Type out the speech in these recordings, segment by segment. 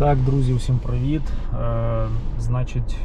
Так, друзі, всім привіт. Е, значить,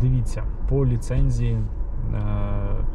дивіться, по ліцензії е,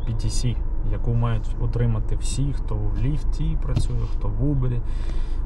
PTC, яку мають отримати всі, хто в ліфті працює, хто в Uber.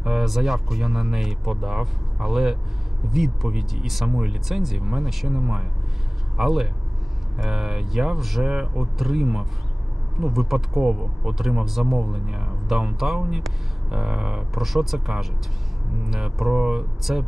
Е, заявку я на неї подав, але відповіді і самої ліцензії в мене ще немає. Але я вже отримав, ну, випадково отримав замовлення в даунтауні. Про що це кажуть? Про це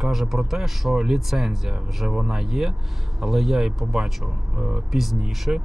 каже про те, що ліцензія вже вона є, але я її побачу е, пізніше.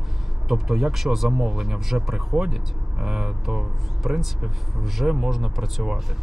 Тобто, якщо замовлення вже приходять, е, то в принципі вже можна працювати.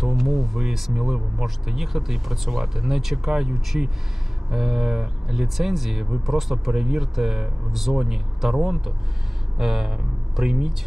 Тому ви сміливо можете їхати і працювати, не чекаючи е, ліцензії, ви просто перевірте в зоні Торонто, е, прийміть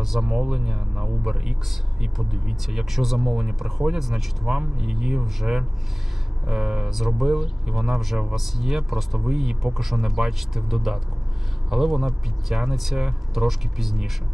замовлення на Uber X і подивіться. Якщо замовлення приходять, значить вам її вже е, зробили і вона вже у вас є. Просто ви її поки що не бачите в додатку. Але вона підтягнеться трошки пізніше.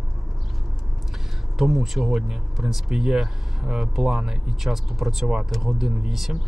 Тому сьогодні, в принципі, є е, плани і час попрацювати годин 8.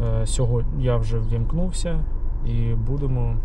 Е, Сьогодні я вже ввімкнувся і будемо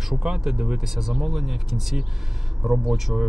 шукати, дивитися замовлення. В кінці робочого,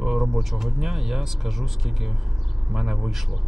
робочого дня я скажу, скільки в мене вийшло.